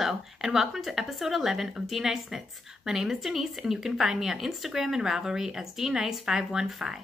Hello, and welcome to episode 11 of D Nice Knits. My name is Denise, and you can find me on Instagram and Ravelry as DNice515.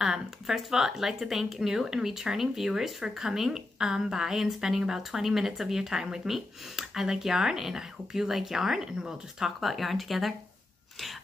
Um, first of all, I'd like to thank new and returning viewers for coming um, by and spending about 20 minutes of your time with me. I like yarn, and I hope you like yarn, and we'll just talk about yarn together.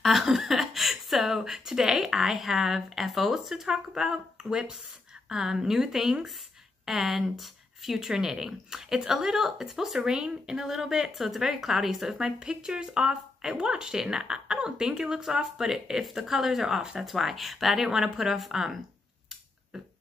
Um, so today I have FOs to talk about, WIPs, um, new things, and future knitting. It's a little, it's supposed to rain in a little bit, so it's very cloudy. So if my picture's off, I watched it and I, don't think it looks off, but if the colors are off, that's why. But I didn't want to put off um,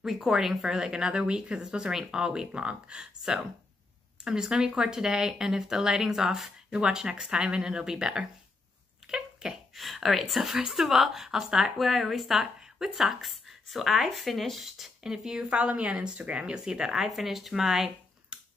recording for like another week because it's supposed to rain all week long. So I'm just going to record today and if the lighting's off, you'll watch next time and it'll be better. Okay, okay. All right, so first of all, I'll start where I always start with socks. So I finished, and if you follow me on Instagram, you'll see that I finished my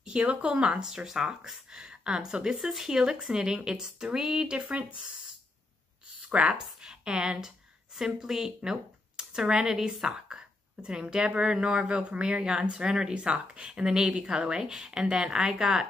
helical monster socks. Um, so this is Helix Knitting. It's three different scraps and simply, nope, Serenity sock. What's her name? Deborah Norville Premier Yarn Serenity sock in the navy colorway. And then I got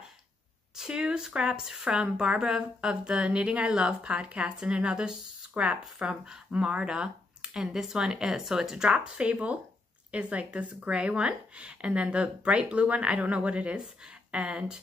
two scraps from Barbara of the Knitting I Love podcast and another scrap from Marta and this one is, so it's Drops Fabel is like this gray one. And then the bright blue one, I don't know what it is. And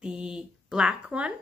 the black one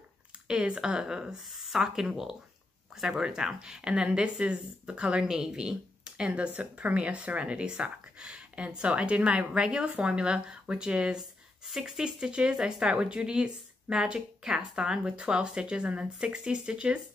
is a sock and wool because I wrote it down. And then this is the color navy and the Premier Serenity sock. And so I did my regular formula, which is 60 stitches. I start with Judy's Magic Cast On with 12 stitches and then 60 stitches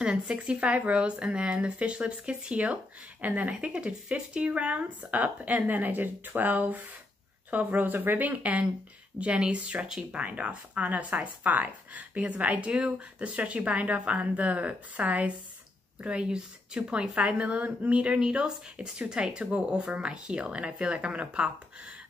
and then 65 rows and then the fish lips kiss heel. And then I think I did 50 rounds up and then I did 12 12 rows of ribbing and Jeny's stretchy bind off on a size 5 because if I do the stretchy bind off on the size what do I use? 2.5 millimeter needles. It's too tight to go over my heel and I feel like I'm gonna pop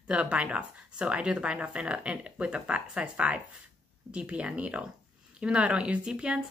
the bind off. So I do the bind off in a in, with a size 5 DPN needle. Even though I don't use DPNs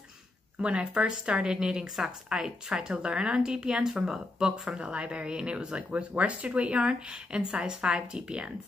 when I first started knitting socks, I tried to learn on DPNs from a book from the library, and it was like with worsted weight yarn and size 5 DPNs,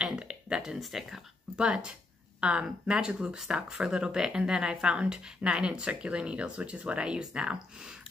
and that didn't stick. But um, Magic Loop stuck for a little bit, and then I found 9 inch circular needles, which is what I use now.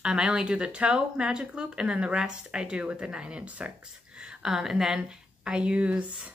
Um, I only do the toe Magic Loop, and then the rest I do with the 9 inch circs. Um, and then I use,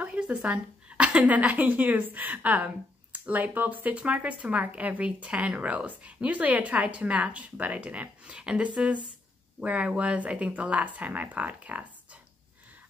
oh, here's the sun. and then I use um, light bulb stitch markers to mark every 10 rows. And usually I tried to match, but I didn't. And this is where I was, I think, the last time I podcast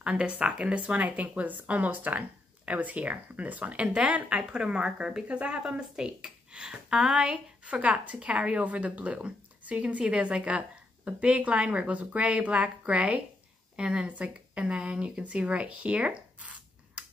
on this sock. And this one I think was almost done. I was here on this one. And then I put a marker because I have a mistake. I forgot to carry over the blue. So you can see there's like a, a big line where it goes gray, black, gray. And then it's like, and then you can see right here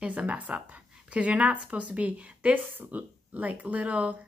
is a mess up because you're not supposed to be, this like little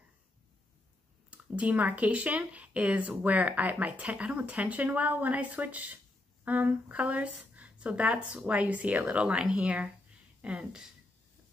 demarcation is where I my I don't tension well when I switch um, colors. So that's why you see a little line here. And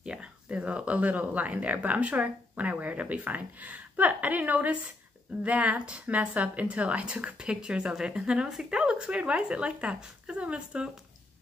yeah, there's a, a little line there. But I'm sure when I wear it, it'll be fine. But I didn't notice that mess up until I took pictures of it. And then I was like, that looks weird. Why is it like that? Because I messed up.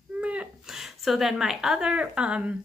Meh. So then my other um,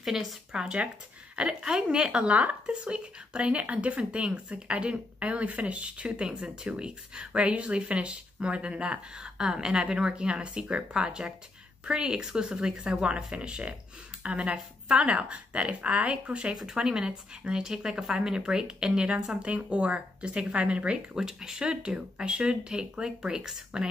finished project I, I knit a lot this week, but I knit on different things. Like I didn't, I only finished two things in two weeks, where I usually finish more than that. Um, and I've been working on a secret project pretty exclusively because I want to finish it. Um, and I found out that if I crochet for 20 minutes and then I take like a five minute break and knit on something or just take a five minute break, which I should do, I should take like breaks when I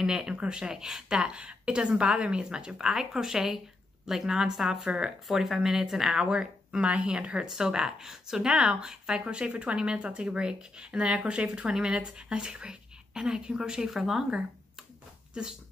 knit and crochet, that it doesn't bother me as much. If I crochet like nonstop for 45 minutes, an hour, my hand hurts so bad. So now if I crochet for 20 minutes, I'll take a break and then I crochet for 20 minutes and I take a break and I can crochet for longer. Just,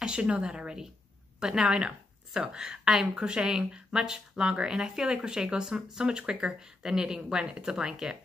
I should know that already, but now I know. So I'm crocheting much longer and I feel like crochet goes so, so much quicker than knitting when it's a blanket.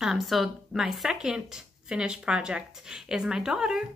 Um, so my second finished project is my daughter.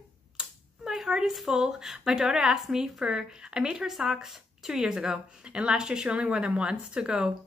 My heart is full. My daughter asked me for, I made her socks two years ago. And last year she only wore them once to go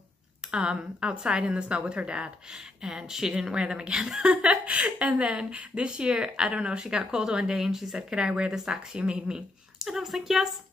um, outside in the snow with her dad and she didn't wear them again. and then this year, I don't know, she got cold one day and she said, could I wear the socks you made me? And I was like, yes.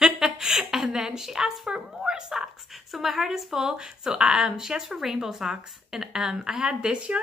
and then she asked for more socks. so my heart is full. So um, she asked for rainbow socks, and um, I had this yarn,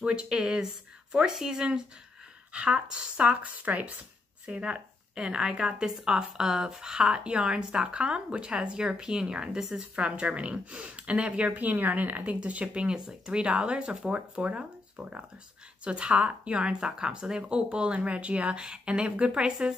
which is Four Seasons Hot Sock Stripes. Say that. And I got this off of hotyarns.com, which has European yarn. This is from Germany. And they have European yarn, and I think the shipping is like $3 or 4 $4? $4. So it's hotyarns.com. So they have Opal and Regia, and they have good prices.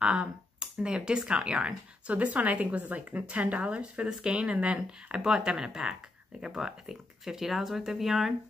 Um, and they have discount yarn. So this one I think was like $10 for the skein and then I bought them in a pack. Like I bought I think $50 worth of yarn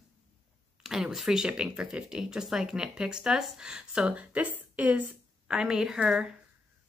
and it was free shipping for 50 just like Knit Picks does. So this is, I made her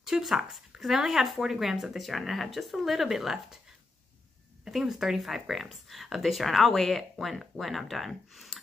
tube socks because I only had 40 grams of this yarn and I had just a little bit left. I think it was 35 grams of this yarn. I'll weigh it when, when I'm done.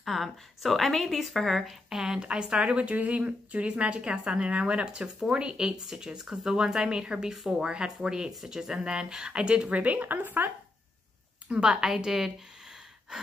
Um, so I made these for her and I started with Judy, Judy's Magic Cast On and I went up to 48 stitches because the ones I made her before had 48 stitches and then I did ribbing on the front but I did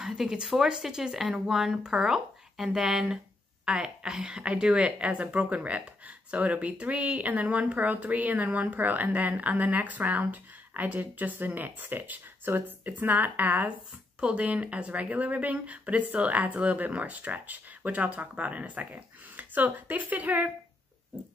I think it's four stitches and one purl and then I, I, I do it as a broken rib so it'll be three and then one purl three and then one purl and then on the next round I did just a knit stitch so it's it's not as pulled in as regular ribbing, but it still adds a little bit more stretch, which I'll talk about in a second. So they fit her,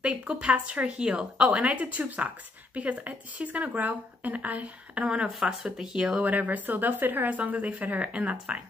they go past her heel. Oh, and I did tube socks because I, she's gonna grow and I, I don't wanna fuss with the heel or whatever. So they'll fit her as long as they fit her and that's fine.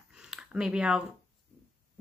Maybe I'll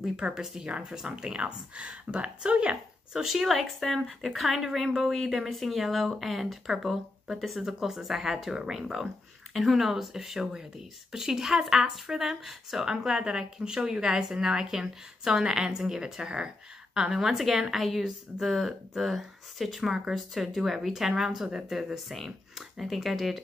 repurpose the yarn for something else. But so yeah, so she likes them. They're kind of rainbowy. They're missing yellow and purple, but this is the closest I had to a rainbow. And who knows if she'll wear these. But she has asked for them, so I'm glad that I can show you guys and now I can sew in the ends and give it to her. Um, and once again, I use the, the stitch markers to do every 10 rounds so that they're the same. And I think I did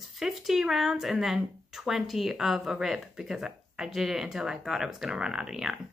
50 rounds and then 20 of a rib because I, I did it until I thought I was going to run out of yarn.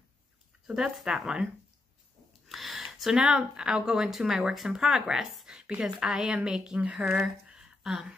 So that's that one. So now I'll go into my works in progress because I am making her um,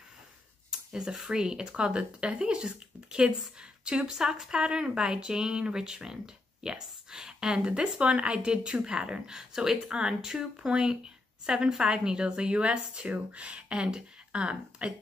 is a free. It's called the, I think it's just Kids Tube Socks Pattern by Jane Richmond. Yes. And this one I did two pattern. So it's on 2.75 needles, a US 2. And um, I,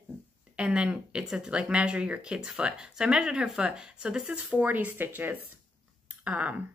and then it's a, like measure your kid's foot. So I measured her foot. So this is 40 stitches um,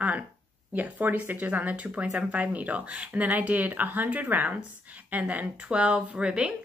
on yeah, 40 stitches on the 2.75 needle. And then I did 100 rounds and then 12 ribbing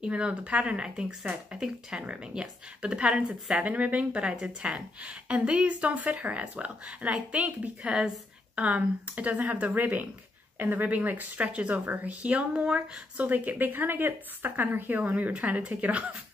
even though the pattern I think said, I think 10 ribbing, yes. But the pattern said 7 ribbing, but I did 10. And these don't fit her as well. And I think because um, it doesn't have the ribbing, and the ribbing like stretches over her heel more, so they, get, they kind of get stuck on her heel when we were trying to take it off.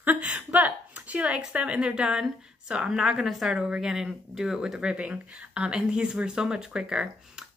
but she likes them and they're done, so I'm not to start over again and do it with the ribbing. Um, and these were so much quicker.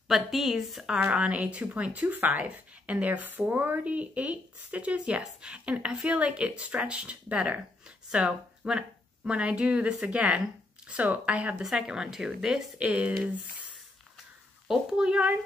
But these are on a 2.25 and they're 48 stitches, yes. And I feel like it stretched better. So when, when I do this again, so I have the second one too. This is opal yarn,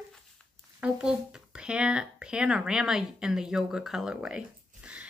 opal pan, panorama in the yoga colorway.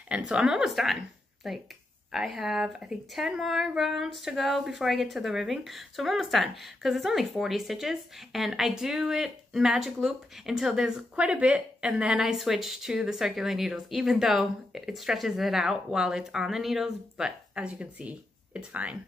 And so I'm almost done. Like I have, I think, 10 more rounds to go before I get to the ribbing. So I'm almost done because it's only 40 stitches and I do it magic loop until there's quite a bit and then I switch to the circular needles, even though it stretches it out while it's on the needles, but as you can see, it's fine.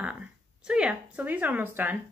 Um, so yeah, so these are almost done.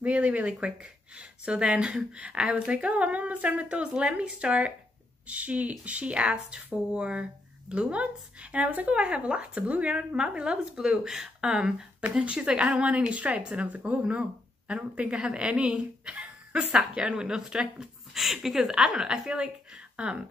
Really, really quick. So then I was like, oh, I'm almost done with those. Let me start. She, she asked for blue ones? And I was like oh I have lots of blue yarn mommy loves blue. Um but then she's like I don't want any stripes. And I was like oh no. I don't think I have any sock yarn with no stripes. Because I don't know I feel like um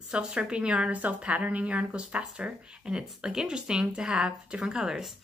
self-striping yarn or self-patterning yarn goes faster and it's like interesting to have different colors.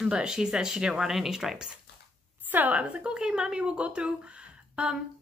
But she said she didn't want any stripes. So I was like okay mommy we'll go through um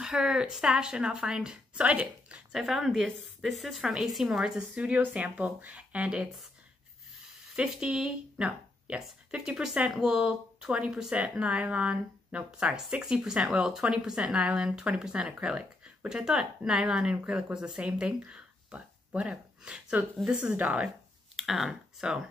her stash and I'll find, so I did. So I found this, this is from AC Moore, it's a studio sample and it's 50, no, yes, 50% wool, 20% nylon, no, sorry, 60% wool, 20% nylon, 20% acrylic, which I thought nylon and acrylic was the same thing, but whatever. So this is a dollar. Um, so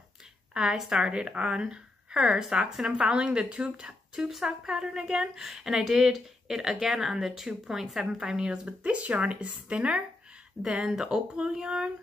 I started on her socks and I'm following the tube tube sock pattern again and I did it again on the 2.75 needles but this yarn is thinner than the opal yarn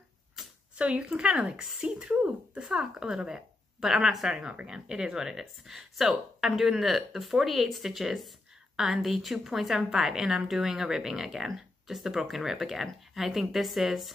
So you can kind of like see through the sock a little bit, but I'm not starting over again. It is what it is. So I'm doing the, the 48 stitches on the 2.75 and I'm doing a ribbing again, just the broken rib again. And I think this is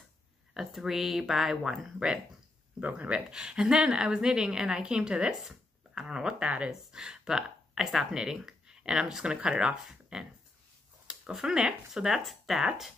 a three by one rib, broken rib. And then I was knitting and I came to this. I don't know what that is, but I stopped knitting and I'm just gonna cut it off and go from there. So that's that.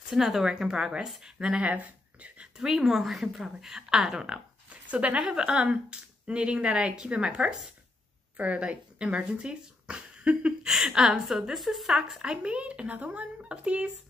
It's another work in progress. And then I have three more work in progress. I don't know. So then I have um knitting that I keep in my purse for like emergencies. um, so this is socks. I made another one of these,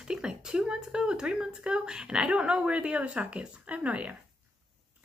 I think like two months ago or three months ago, and I don't know where the other sock is. I have no idea.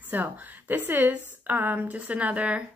So this is um, just another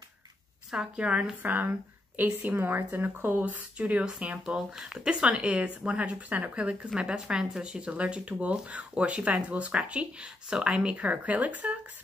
sock yarn from AC Moore. It's a Nicole's Studio sample. But this one is 100% acrylic because my best friend says she's allergic to wool or she finds wool scratchy. So I make her acrylic socks,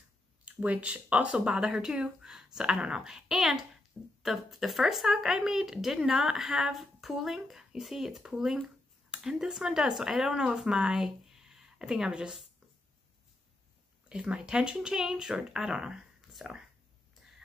which also bother her too. So I don't know. And the, the first sock I made did not have pooling. You see, it's pooling. And this one does. So I don't know if my, I think I was just if my tension changed or I don't know. So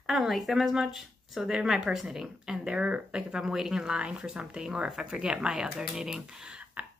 I don't like them as much. So they're my purse knitting and they're like if I'm waiting in line for something or if I forget my other knitting,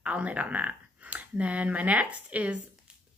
I'll knit on that. And then my next is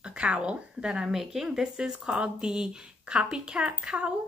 a cowl that I'm making. This is called the Copycat Cowl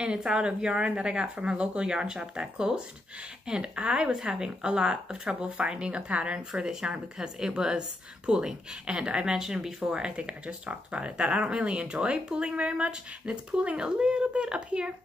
and it's out of yarn that I got from a local yarn shop that closed. And I was having a lot of trouble finding a pattern for this yarn because it was pooling. And I mentioned before, I think I just talked about it, that I don't really enjoy pooling very much. And it's pooling a little bit up here.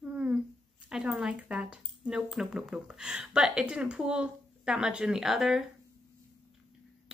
Hmm, I don't like that. Nope, nope, nope, nope. But it didn't pool that much in the other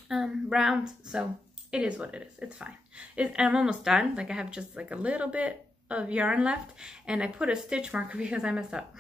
um, rounds. So it is what it is. It's fine. It, I'm almost done. Like I have just like a little bit of yarn left and I put a stitch marker because I messed up.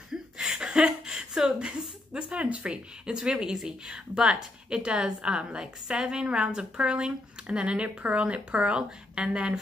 so this, this pattern's free. It's really easy, but it does um, like seven rounds of purling and then a knit purl, knit purl, and then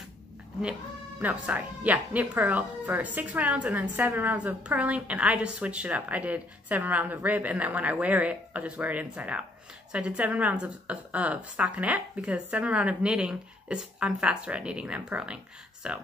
knit, no, sorry. Yeah, knit purl for six rounds and then seven rounds of purling. And I just switched it up. I did seven rounds of rib and then when I wear it, I'll just wear it inside out. So I did seven rounds of, of, of stockinette because seven round of knitting is, I'm faster at knitting than purling. So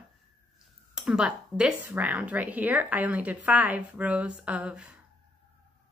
but this round right here, I only did five rows of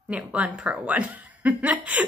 knit one purl one.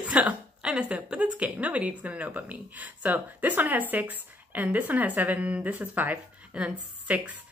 so I messed up, but that's okay. Nobody's gonna know but me. So this one has six, and this one has seven, this is five, and then six,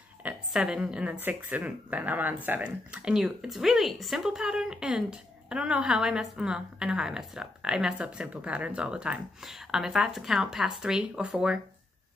seven, and then six, and then I'm on seven. And you, it's really simple pattern, and I don't know how I messed, well, I know how I messed it up. I mess up simple patterns all the time. Um, if I have to count past three or four,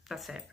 that's it.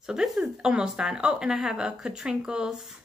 So this is almost done. Oh, and I have a Katrinkles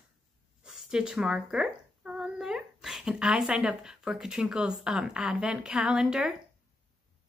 stitch marker on there. And I signed up for Katrinkles um, advent calendar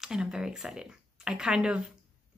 and I'm very excited. I kind of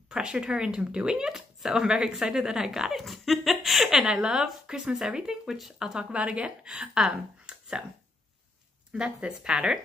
pressured her into doing it. So I'm very excited that I got it. and I love Christmas everything, which I'll talk about again. Um, so that's this pattern.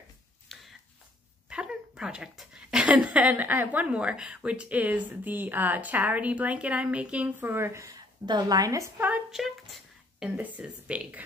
Pattern project. And then I have one more, which is the uh, charity blanket I'm making for the Linus project. And this is big.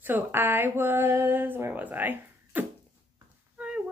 So I was, where was I?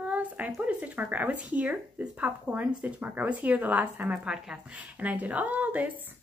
I was, I put a stitch marker. I was here, this popcorn stitch marker. I was here the last time I podcast and I did all this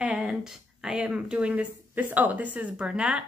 and I am doing this, this, oh, this is Bernat,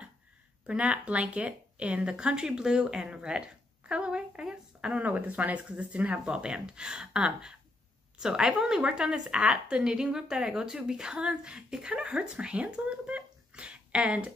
Bernat blanket in the country blue and red colorway, I guess. I don't know what this one is because this didn't have ball band. Um, so I've only worked on this at the knitting group that I go to because it kind of hurts my hands a little bit. And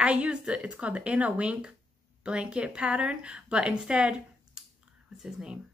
I use the, it's called the In a Wink blanket pattern, but instead, what's his name?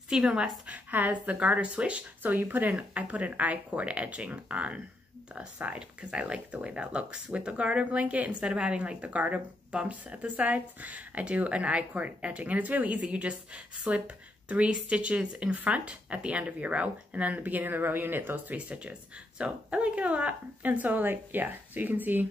Stephen West has the garter squish. So you put in, I put an I-cord edging on the side because I like the way that looks with the garter blanket. Instead of having like the garter bumps at the sides I do an I-cord edging. And it's really easy. You just slip three stitches in front at the end of your row and then the beginning of the row you knit those three stitches. So I like it a lot. And so like yeah so you can see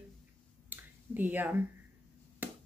the um,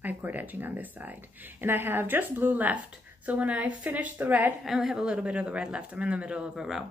I-cord edging on this side. And I have just blue left so when I finish the red I only have a little bit of the red left I'm in the middle of a row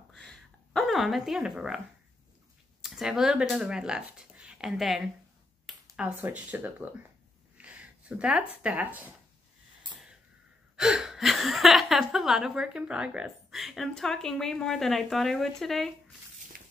oh no I'm at the end of a row so I have a little bit of the red left and then I'll switch to the blue. So that's that. I have a lot of work in progress and I'm talking way more than I thought I would today.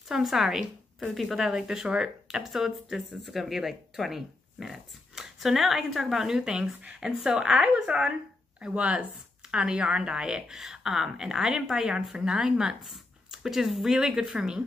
So I'm sorry for the people that like the short episodes. This is going to be like 20 minutes. So now I can talk about new things. And so I was on, I was on a yarn diet. Um, and I didn't buy yarn for nine months, which is really good for me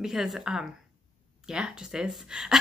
because, um, yeah, just is.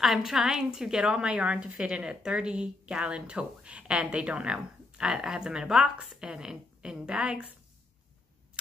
I'm trying to get all my yarn to fit in a 30 gallon tote and they don't know. I, I have them in a box and in, in bags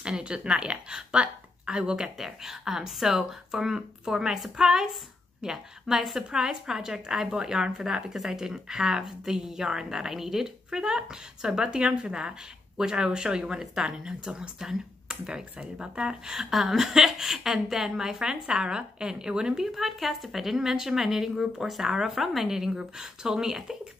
and it just, not yet, but I will get there. Um, so for, for my surprise, yeah, my surprise project, I bought yarn for that because I didn't have the yarn that I needed for that. So I bought the yarn for that, which I will show you when it's done and it's almost done. I'm very excited about that. Um, and then my friend Sarah, and it wouldn't be a podcast if I didn't mention my knitting group or Sarah from my knitting group, told me, I think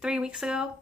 three weeks ago,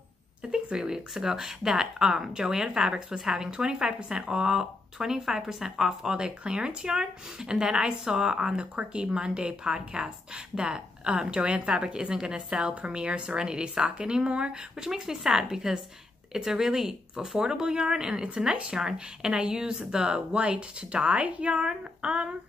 I think three weeks ago, that um, Joann Fabrics was having 25% all 25% off all their clearance yarn. And then I saw on the Quirky Monday podcast that um, Joann Fabric isn't going to sell Premier Serenity sock anymore, which makes me sad because it's a really affordable yarn and it's a nice yarn. And I use the white to dye yarn um,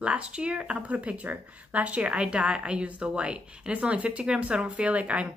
last year. I'll put a picture. Last year I dye, I used the white and it's only 50 grams so I don't feel like I'm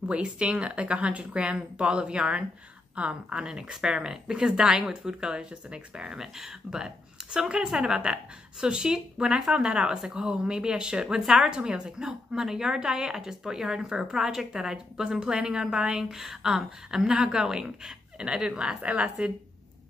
wasting like a 100 gram ball of yarn um, on an experiment because dying with food color is just an experiment. But so I'm kind of sad about that. So she, when I found that out, I was like, oh, maybe I should. When Sarah told me, I was like, no, I'm on a yard diet. I just bought yarn for a project that I wasn't planning on buying. Um, I'm not going. And I didn't last. I lasted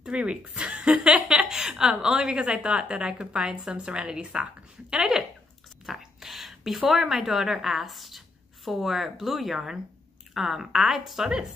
three weeks. um, only because I thought that I could find some Serenity sock. And I did. Sorry. Before my daughter asked for blue yarn, um, I saw this.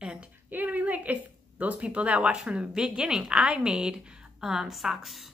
And you're gonna be like, if those people that watched from the beginning, I made um, socks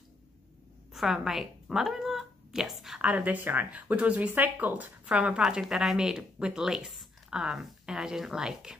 from my mother-in-law, yes, out of this yarn, which was recycled from a project that I made with lace um, and I didn't like.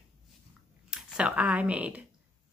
So I made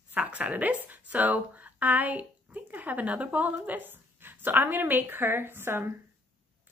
socks out of this. So I think I have another ball of this. So I'm gonna make her some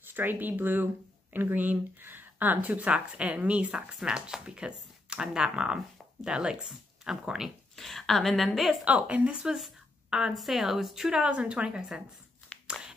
stripy blue and green um, tube socks and me socks match because I'm that mom that likes I'm corny. Um, and then this, oh, and this was on sale. It was $2.25.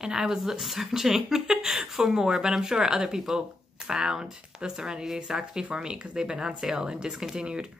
And I was searching for more, but I'm sure other people found the Serenity socks before me because they've been on sale and discontinued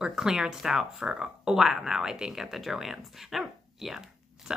or clearanced out for a while now, I think, at the Joann's. yeah, so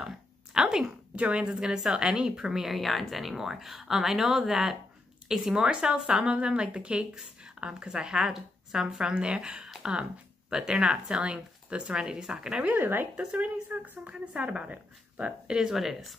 I don't think Joann's is going to sell any Premier yarns anymore. Um, I know that AC Moore sells some of them, like the cakes, because um, I had some from there. Um, but they're not selling the Serenity sock. And I really like the Serenity sock, so I'm kind of sad about it. But it is what it is.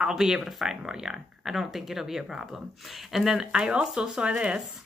I'll be able to find more yarn. I don't think it'll be a problem. And then I also saw this,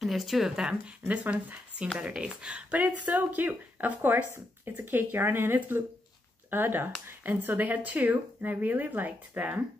and there's two of them, and this one's seen better days. But it's so cute. Of course, it's a cake yarn, and it's blue. Uh, duh. And so they had two, and I really liked them.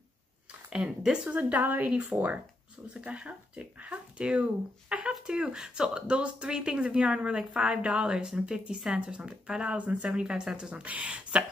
And this was a dollar eighty-four. So I was like, I have to, I have to, I have to. So those three things of yarn were like $5.50 or something, $5.75 or something. So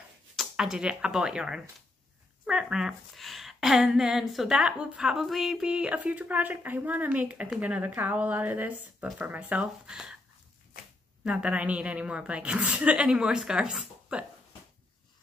I did it, I bought yarn. And then, so that will probably be a future project. I want to make, I think, another cowl out of this, but for myself. Not that I need any more blankets, any more scarves, but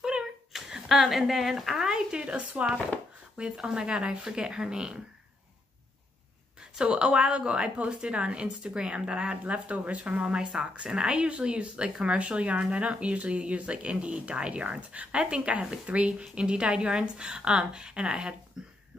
whatever. Um, and then I did a swap with, oh my God, I forget her name. So a while ago, I posted on Instagram that I had leftovers from all my socks. And I usually use like commercial yarn. I don't usually use like indie dyed yarns. I think I had like three indie dyed yarns. Um, and I had,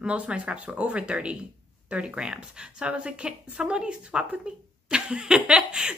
most of my scraps were over 30, 30 grams. So I was like, can somebody swap with me?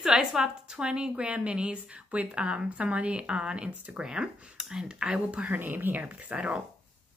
so I swapped 20 gram minis with um, somebody on Instagram. And I will put her name here because I don't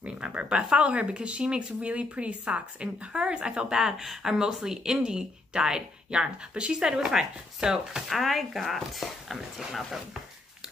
remember. But follow her because she makes really pretty socks. And hers, I felt bad, are mostly indie dyed yarn. But she said it was fine. So I got, I'm going to take them out though.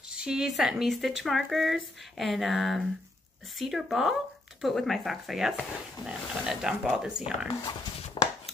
She sent me stitch markers and um, a cedar ball to put with my socks, I guess. And then I'm going to dump all this yarn.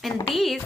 And these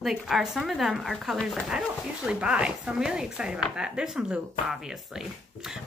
like are some of them are colors that I don't usually buy. So I'm really excited about that. There's some blue, obviously.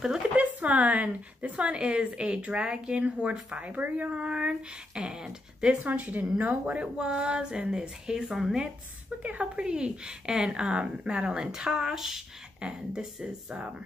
But look at this one. This one is a Dragon Horde fiber yarn. And this one, she didn't know what it was. And there's Hazel Knits. Look at how pretty. And um, Madeline Tosh. And this is, um,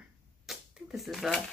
I think this is a,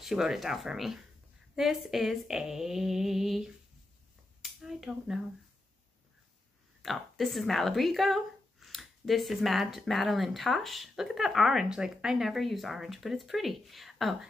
she wrote it down for me. This is a, I don't know. Oh, this is Malabrigo. This is Mad Madeline Tosh. Look at that orange. Like, I never use orange, but it's pretty. Oh,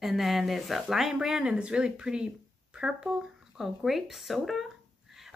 and then there's a Lion Brand and this really pretty purple called Grape Soda.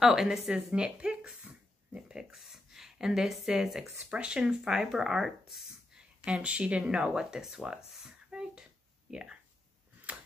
Oh, and this is Knit Picks. Knit Picks. And this is Expression Fiber Arts. And she didn't know what this was, right? Yeah.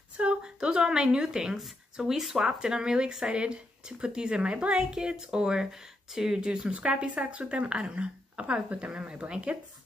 So those are all my new things. So we swapped and I'm really excited to put these in my blankets or to do some scrappy socks with them. I don't know. I'll probably put them in my blankets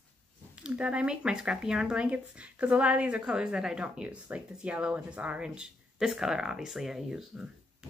that I make, my scrappy yarn blankets. Because a lot of these are colors that I don't use, like this yellow and this orange. This color, obviously, I use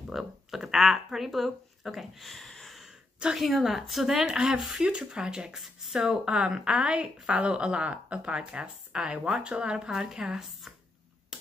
blue. Look at that, pretty blue. Okay, talking a lot. So then I have future projects. So um, I follow a lot of podcasts. I watch a lot of podcasts.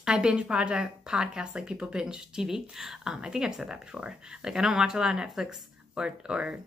I binge project podcasts like people binge TV. Um, I think I've said that before. Like I don't watch a lot of Netflix or or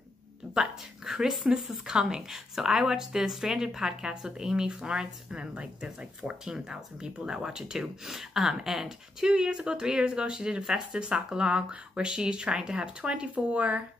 but Christmas is coming. So I watched the Stranded podcast with Amy Florence, and then like there's like 14,000 people that watch it too. Um, and two years ago, three years ago, she did a festive sock along where she's trying to have 24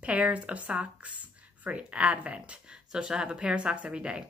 pairs of socks for Advent. So she'll have a pair of socks every day.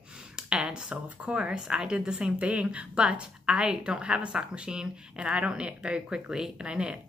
And so, of course, I did the same thing, but I don't have a sock machine and I don't knit very quickly, and I knit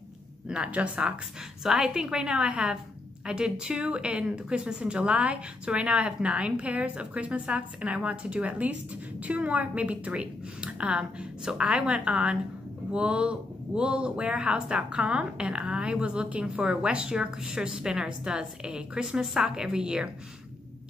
not just socks. So I think right now I have I did two in the Christmas in July. So right now I have nine pairs of Christmas socks and I want to do at least two more, maybe three. Um, so I went on wool woolwarehouse.com and I was looking for West Yorkshire Spinners does a Christmas sock every year.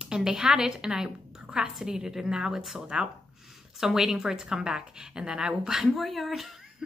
And they had it and I procrastinated and now it's sold out. So I'm waiting for it to come back and then I will buy more yarn.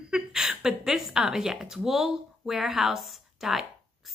but this, um, yeah, it's woolwarehouse.com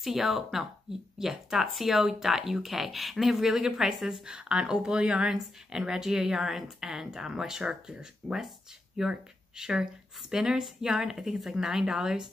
co no yeah dot co dot uk and they have really good prices on opal yarns and regia yarns and um, west york west yorkshire spinners yarn. I think it's like nine dollars.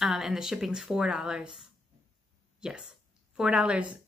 Um, and the shipping's four dollars. Yes four dollars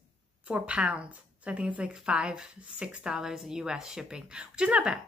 four pounds. So i think it's like five six dollars us shipping which is not bad.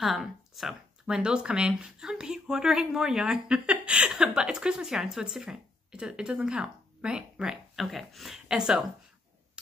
Um, so when those come in i'll be ordering more yarn. But it's christmas yarn so it's different. It, it doesn't count right? Right. Okay. And so,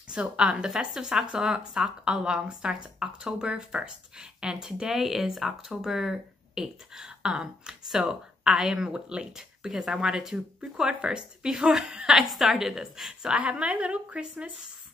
so um, the festive sock along, sock along starts October 1st, and today is October 8th. Um, so I am late because I wanted to record first before I started this. So I have my little Christmas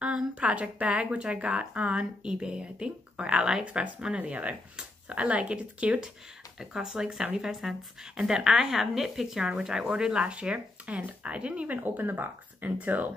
um, project bag, which I got on eBay, I think, or AliExpress, one or the other. So I like it. It's cute. It costs like 75 cents. And then I have Knit Picks yarn, which I ordered last year. And I didn't even open the box until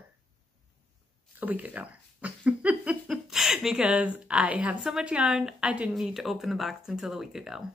a week ago. because I have so much yarn, I didn't need to open the box until a week ago.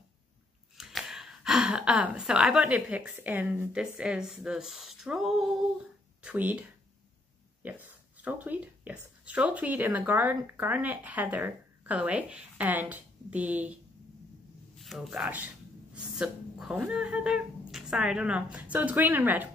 um, so I bought Knit Picks, and this is the Stroll Tweed. Yes, Stroll Tweed? Yes. Stroll Tweed in the Gar Garnet Heather colorway, and the oh gosh, Sakona heather? Sorry, I don't know. So it's green and red.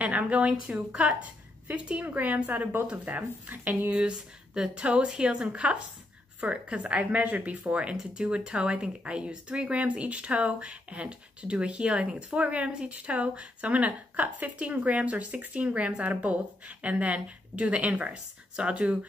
And I'm going to cut 15 grams out of both of them and use the toes, heels, and cuffs for because I've measured before and to do a toe I think I use three grams each toe and to do a heel I think it's four grams each toe. So I'm gonna cut 15 grams or 16 grams out of both and then do the inverse. So I'll do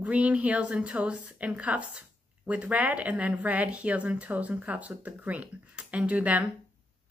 green heels and toes and cuffs with red and then red heels and toes and cuffs with the green and do them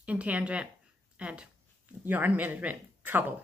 in tangent and yarn management trouble.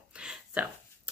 So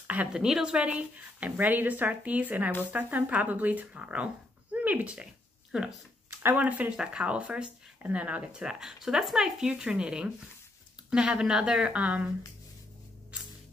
I have the needles ready. I'm ready to start these and I will start them probably tomorrow, maybe today, who knows. I want to finish that cowl first and then I'll get to that. So that's my future knitting. And I have another um,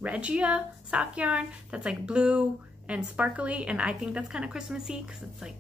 Regia sock yarn that's like blue and sparkly and I think that's kind of Christmassy because it's like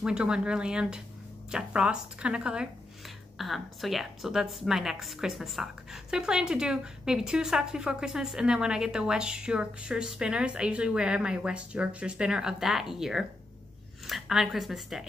Winter Wonderland Jack Frost kind of color. Um, so yeah, so that's my next Christmas sock. So I plan to do maybe two socks before Christmas and then when I get the West Yorkshire spinners, I usually wear my West Yorkshire spinner of that year on Christmas Day.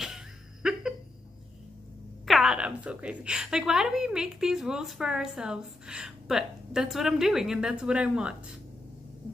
God, I'm so crazy. Like, why do we make these rules for ourselves? But that's what I'm doing and that's what I want.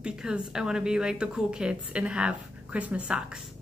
Because I want to be like the cool kids and have Christmas socks.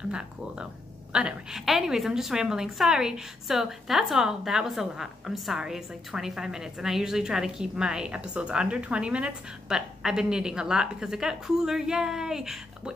I'm not cool though. Whatever. Anyways, I'm just rambling. Sorry. So that's all. That was a lot. I'm sorry. It's like 25 minutes, and I usually try to keep my episodes under 20 minutes, but I've been knitting a lot because it got cooler. Yay!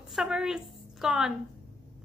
Summer is gone.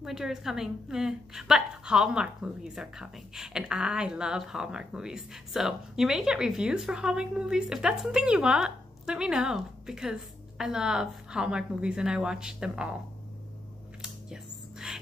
Winter is coming. Eh. But Hallmark movies are coming, and I love Hallmark movies. So you may get reviews for Hallmark movies. If that's something you want, let me know because I love Hallmark movies and I watch them all.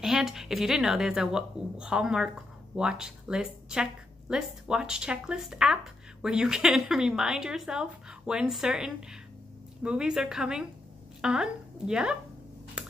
And if you didn't know, there's a Hallmark watch list checklist, watch checklist app where you can remind yourself when certain movies are coming on. Yeah.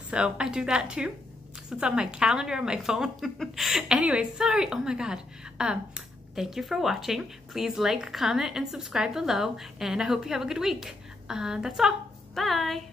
So I do that too. So it's on my calendar on my phone. anyway, sorry. Oh my God. Um, thank you for watching. Please like, comment, and subscribe below. And I hope you have a good week. Uh, that's all. Bye.